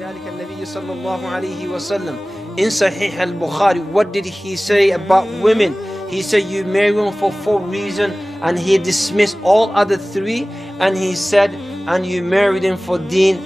ذلك النبي صلى الله عليه وسلم in Sahih al-Bukhari what did he say about women he said you marry women for four reasons and he dismissed all other three and he said and you marry them for deen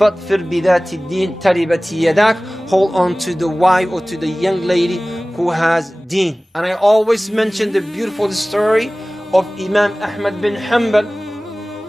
فَاطْفِرْ بِذَاتِ الدِّينِ تَرِبَتِ يَدَاكَ Hold on to the wife or to the young lady who has deen. And I always mention the beautiful story of Imam Ahmad bin Hanbal.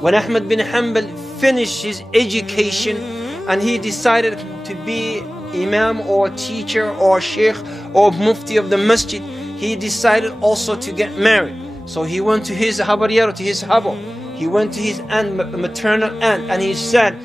When Ahmad bin Hanbal finished his education and he decided to be imam or teacher or sheikh or mufti of the masjid, he decided also to get married. So he went to his habariyaro, to his habo. He went to his aunt, maternal aunt, and he said,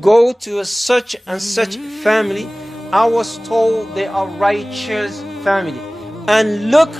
Go to a such and such family. I was told they are righteous family. And look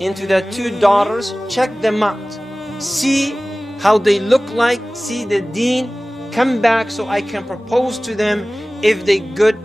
into their two daughters, check them out. See how they look like, see the deen, come back so I can propose to them if they good.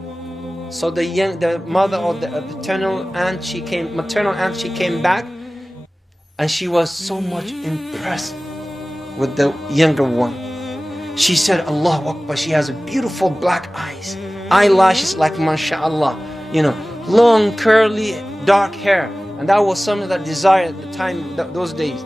So the young the mother or the paternal aunt she came maternal aunt she came back and she was so much impressed with the younger one. She said, Allah Akbar, she has beautiful black eyes, eyelashes like mashallah, you know, long, curly, dark hair. And that was something that desired at the time, those days.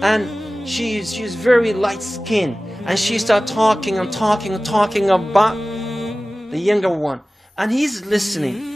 And she's, she's very light skinned. And she started talking and talking and talking about the younger one. And he's listening.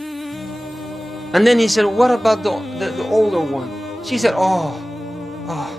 And then he said, What about the, the, the older one? She said, Oh, oh,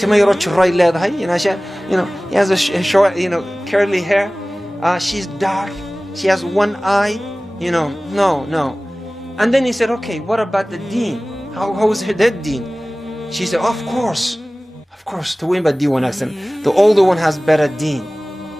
you know, she, you know, he has a short, you know, curly hair. Uh, she's dark. She has one eye. You know, no, no. And then he said, okay, what about the deen How, how is her dead deen She said, of course, course, to win by deen one accent. The older one has better deen.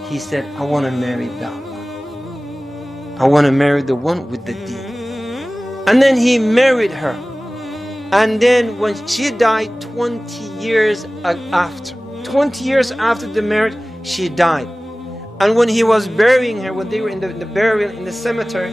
He said, I want to marry that one. I want to marry the one with the deen. And then he married her. And then when she died 20 years after, 20 years after the marriage, she died. And when he was burying her, when they were in the, the burial in the cemetery,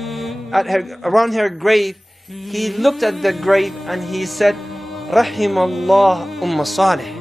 at her, around her grave, he looked at the grave and he said, Rahim Allah Umm Salih.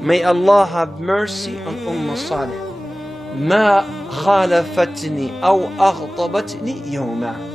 May Allah have mercy on Umm Salih. ما خالفتني أو أغضبتني يوما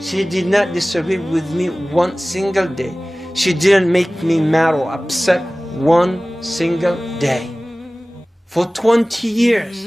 she did not disagree with me one single day. She didn't make me mad or upset one single day. For 20 years,